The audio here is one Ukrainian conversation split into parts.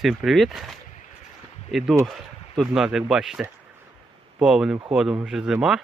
Всім привіт! Іду тут у нас, як бачите, повним ходом вже зима.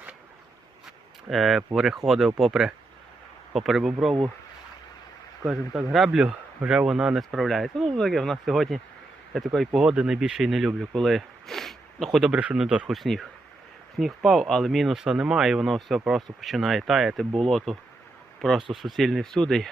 Е, переходив попри, попри боброву, скажімо так, греблю, вже вона не справляється. Ну, таке, в нас сьогодні я такої погоди найбільше і не люблю, коли. Ну, хоч добре, що не дощ, хоч сніг. Сніг впав, але мінуса немає, і воно все просто починає таяти, болото просто суцільне всюди.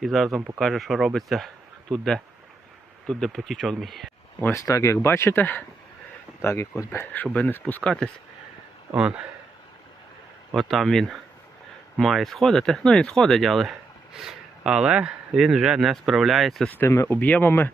І зараз вам покажу, що робиться тут, де тут де потічок мій. Ось так як бачите, так якось би, щоб не спускатись. Он. От там він має сходити. Ну він сходить, але, але він вже не справляється з тими об'ємами.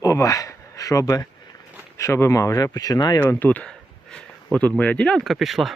Оба, щоб, щоб мав. Вже починає он тут. Отут моя ділянка пішла.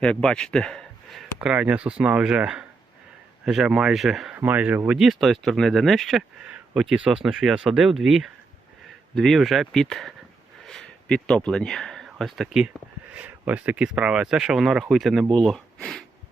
Як бачите, крайня сосна вже вже майже, майже в воді, з тої сторони, де нижче. Оті сосни, що я садив, дві, дві вже під, підтоплені. Ось такі, ось такі справи. Це ще воно, рахуйте, не було.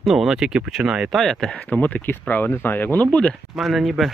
Ну, воно тільки починає таяти, тому такі справи. Не знаю, як воно буде. У мене ніби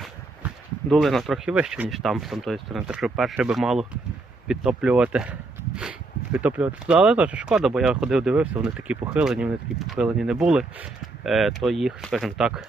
долина трохи вища, ніж там, там тої сторони. Так що перше би мало підтоплювати. Підтоплювати туди, але теж шкода, бо я ходив, дивився, вони такі похилені, вони такі похилені не були. Е, то їх, скажімо так,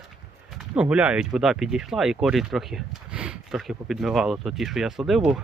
ну, гуляють, вода підійшла і корінь трохи, трохи попідмивало. То ті, що я садив був.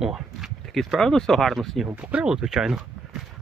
О, такі справи, ну все гарно снігом покрило, звичайно.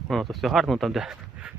Воно то все гарно, там, де,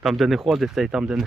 там, де не ходиться і там, де не,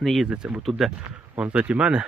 не їздиться, бо тут де вон заді мене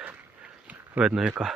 видно, яка,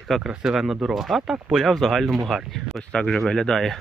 яка красивенна дорога. А так поля в загальному гарні. Ось так вже виглядає.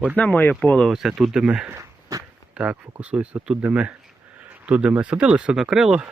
Одне моє поле, оце тут, де ми. Так, фокусуюся, тут, де ми, тут, де ми садили, все накрило.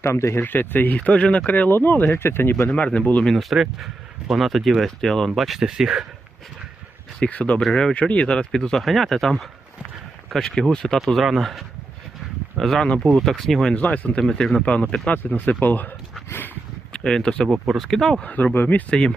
Там, де гірчиця її теж накрило, ну але гірчиця ніби не мерзне, було мінус 3. Вона тоді вистояла. Вон, бачите, всіх, всіх все добре. Вже вечорі, зараз піду заганяти, там качки гуси, тато зрана. Зрана було так снігу, я не знаю, сантиметрів, напевно, 15 насипало. І Він то все був порозкидав, зробив місце їм.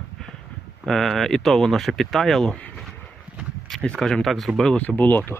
Е, і то воно ще підтаяло. І, скажімо так, зробилося болото.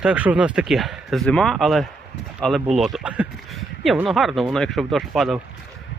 Так що в нас таке зима, але, але болото. Ні, воно гарно, воно якщо б дощ падав,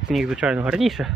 сніг, звичайно, гарніше.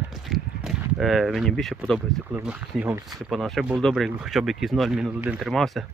Е, мені більше подобається, коли воно снігом засипано. Ще було добре, якби хоча б якийсь 0 мінус 1 тримався,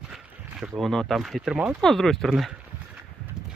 щоб воно там і трималося. Ну, а з другої сторони,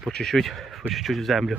по чуть-чуть, в землю.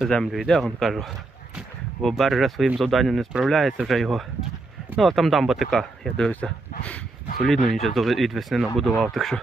В землю йде, он кажу. Бобер вже своїм завданням не справляється, вже його. Ну, а там дамба така, я дивився. Солідно він вже від весни набудував, так що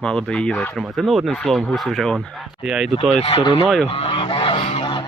мало би її витримати. Ну, одним словом, гуси вже он. Я йду тою стороною.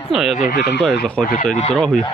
Ну, я завжди там тою заходжу, то йду дорогою.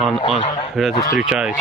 Он, он, вже зустрічають.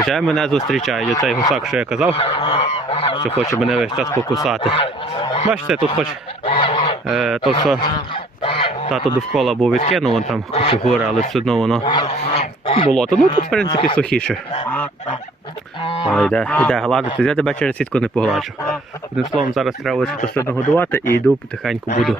Вже мене зустрічають. Оцей гусак, що я казав, що хоче мене весь час покусати. Бачите, тут хоч е, то, що тато довкола був відкинув, вон там кучугури, але все одно воно болото. Ну тут, в принципі, сухіше. О, йде, йде гладити. Я тебе через сітку не погладжу. Одним словом, зараз треба ось це все нагодувати і йду потихеньку буду,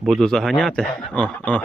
буду заганяти. О, о.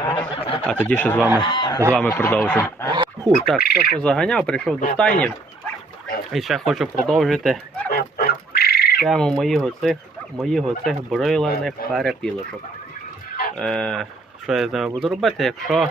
А тоді ще з вами, з вами продовжимо. Фу, так, все позаганяв, прийшов до стайні. І ще хочу продовжити тему моїх оцих, моїх оцих бройлерних перепілочок. Е, що я з ними буду робити, якщо,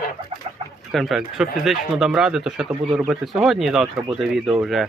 скажімо так, якщо фізично дам ради, то ще то буду робити сьогодні і завтра буде відео вже,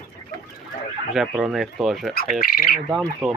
вже про них теж. А якщо не дам, то,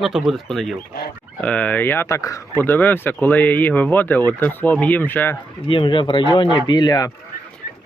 ну, то буде з понеділка. Е, я так подивився, коли я їх виводив, одним словом, їм вже, їм вже в районі біля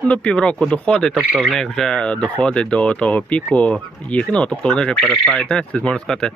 до півроку доходить, тобто в них вже доходить до того піку їх, ну тобто вони вже перестають нести, можна сказати,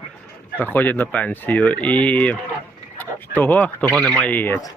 заходять на пенсію. І того, того немає яєць.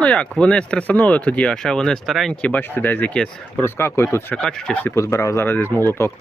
Ну як, вони стресанули тоді, а ще вони старенькі, бачите, десь якесь проскакують, тут ще качучі всі позбирав, зараз із молоток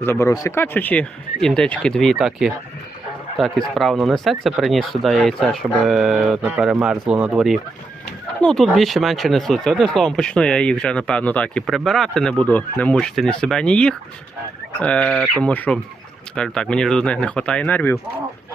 заберу всі качучі, індички дві так і, так і справно несеться, приніс сюди яйця, щоб е, не перемерзло на дворі. Ну тут більше-менше несуться. Одним словом, почну я їх вже, напевно, так і прибирати, не буду не мучити ні себе, ні їх. Е, тому що, скажімо так, мені вже до них не вистачає нервів.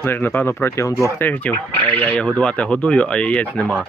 Вони ж, напевно, протягом двох тижнів е, я їх годувати годую, а яєць нема.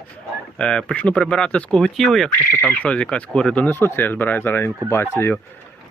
Е, почну прибирати з когутів, якщо ще там щось, якась кури донесуться, я збираю зараз інкубацію,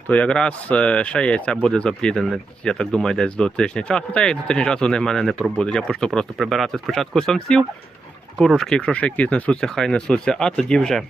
то якраз е, ще яйця буде запліднене, я так думаю, десь до тижня часу. Та як до тижня часу вони в мене не пробудуть. Я почну просто прибирати спочатку самців, курочки, якщо ще якісь несуться, хай несуться, а тоді вже.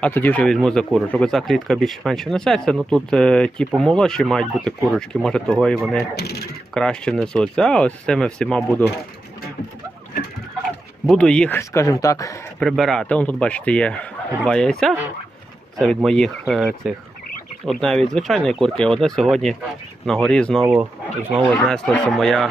А тоді вже візьму за курочок. Оця клітка більш-менш несеться, ну тут е, ті помолодші мають бути курочки, може того і вони краще несуться. А ось з цими всіма буду, буду їх, скажімо так, прибирати. Вон тут, бачите, є два яйця. Це від моїх е, цих. Одне від звичайної курки, а одне сьогодні на горі знову, знову знеслася моя.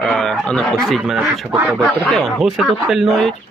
Е, а ну мене, тут ще прийти. Вон, гуси тут пильнують.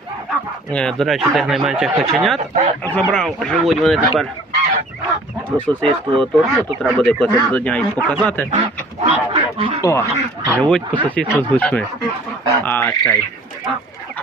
Е, До речі, тих найменших каченят забрав. Живуть вони тепер по сусідству тут. Ну, тут треба буде якось до дня їх показати. О, живуть по сусідству з гусьми. А цей.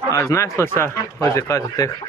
А знеслася ось якась з тих,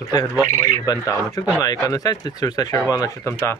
з тих двох моїх бентамочок. Не знаю, яка несеться, чи це червона, чи там та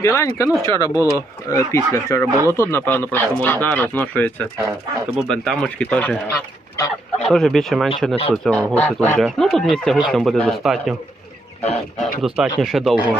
біленька. Ну, вчора було е, після, вчора було тут, напевно, просто молода, розношується. Тому бентамочки теж більше-менше вон, гуси тут вже. Ну тут місця гусям буде достатньо. Достатньо ще довго.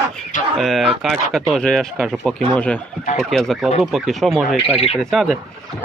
Е, качка теж, я ж кажу, поки може, поки я закладу, поки що, може якась і присяде.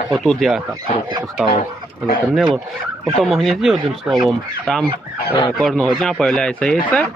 Отут я так руку поставив, затемнило. У тому гнізді, одним словом, там е, кожного дня з'являється яйце.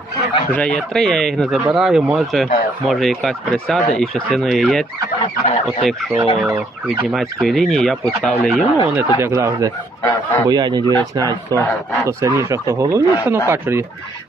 Вже є три, я їх не забираю, може, може якась присяде і частину яєць, отих, що від німецької лінії, я поставлю їм. Ну, вони тут, як завжди, боянять виясняють, хто, хто сильніше, хто головніше, ну качурі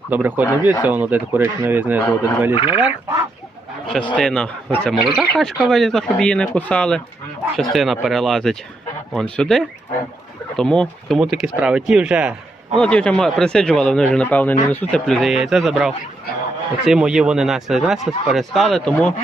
добре ходно б'ються, воно один коричневий знизу, один виліз наверх. Частина, оця молода качка вилізла, щоб її не кусали. Частина перелазить вон сюди. Тому, тому такі справи. Ті вже, ну ті вже присиджували, вони вже напевно не несуться, плюс я яйце забрав. Оці мої вони несли, несли, перестали, тому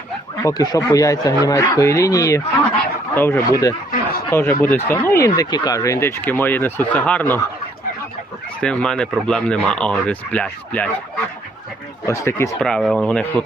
поки що по яйцях німецької лінії, то вже буде, то вже буде все. Ну індики кажу, індички мої несуться гарно. З тим в мене проблем нема. О, вже сплять, сплять. Ось такі справи. Вон, у них тут,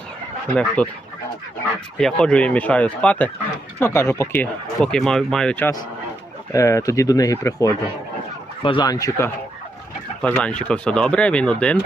у них тут. Я ходжу і мішаю спати. Ну кажу, поки, поки маю, маю час, е, тоді до них і приходжу. Фазанчика. Фазанчика все добре, він один.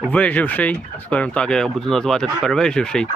Виживший, скажімо так, я його буду називати тепер виживший.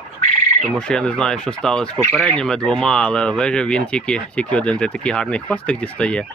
Тому що я не знаю, що сталося з попередніми двома, але вижив він тільки, тільки один. Ти такий гарний хвостик дістає.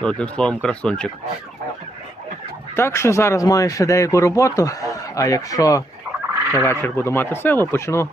Ну, Одним словом, красунчик. Так що зараз маю ще деяку роботу, а якщо ще вечір буду мати силу, почну,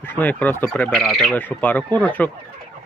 почну їх просто прибирати. Лишу пару курочок.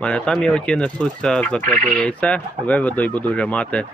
У мене там є оті несуться, закладу яйце, виведу і буду вже мати,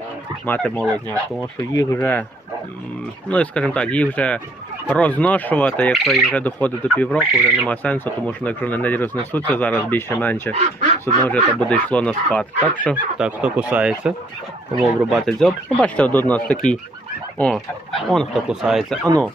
мати молодняк. Тому що їх вже, ну і скажімо так, їх вже розношувати, якщо їм вже доходить до півроку, вже нема сенсу, тому що ну, якщо вони не рознесуться зараз більше-менше, все одно вже там буде йшло на спад. Так що, так, хто кусається, тому обрубати дзьоб. Ну, бачите, тут у нас такий. О, он хто кусається. Ану.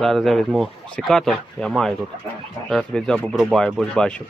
Зараз я візьму секатор, я маю тут. Зараз тобі дзьоб обрубаю, бо ж бачив.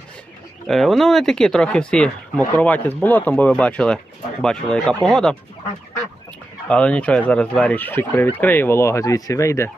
Е, вони, вони такі трохи всі мокроваті з болотом, бо ви бачили, бачили, яка погода. Але нічого, я зараз двері чуть привідкрию, волога звідси вийде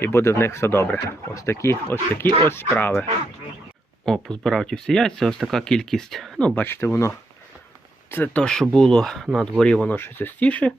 і буде в них все добре. Ось такі, ось такі ось справи. О, позбирав ті всі яйця, ось така кількість. Ну, бачите, воно. Це то, що було на дворі, воно ще частіше.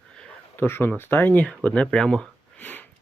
То, що на стайні, одне прямо,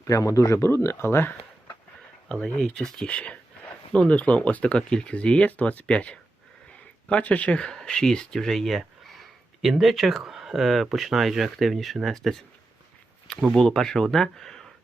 прямо дуже брудне, але, але є і частіше. Ну, одним словом, ось така кількість яєць, 25 качачих, 6 вже є індичих, е, починають вже активніше нестись. Бо було перше одне,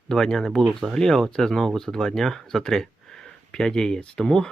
два дня не було взагалі, а оце знову за два дня, за три, 5 яєць. Тому,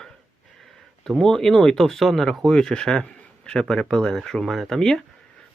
тому і, ну, і то все не рахуючи ще, ще перепилиних, що в мене там є.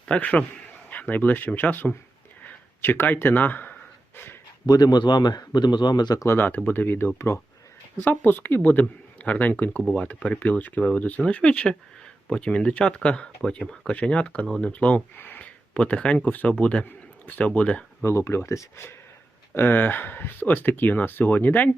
Так що найближчим часом чекайте на. Будемо з вами, будемо з вами закладати. Буде відео про запуск і будемо гарненько інкубувати. Перепілочки виведуться найшвидше, потім індичатка, потім каченятка. Ну, одним словом, потихеньку все буде, все буде вилуплюватись. Е, ось такий у нас сьогодні день.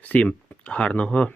Всім гарного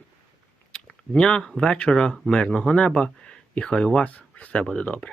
дня, вечора, мирного неба і хай у вас все буде добре.